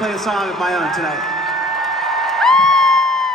play a song of my own tonight.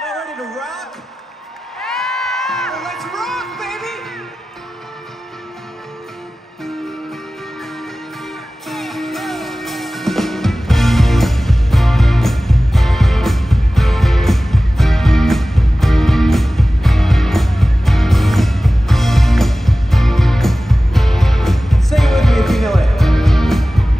Now ready to rock.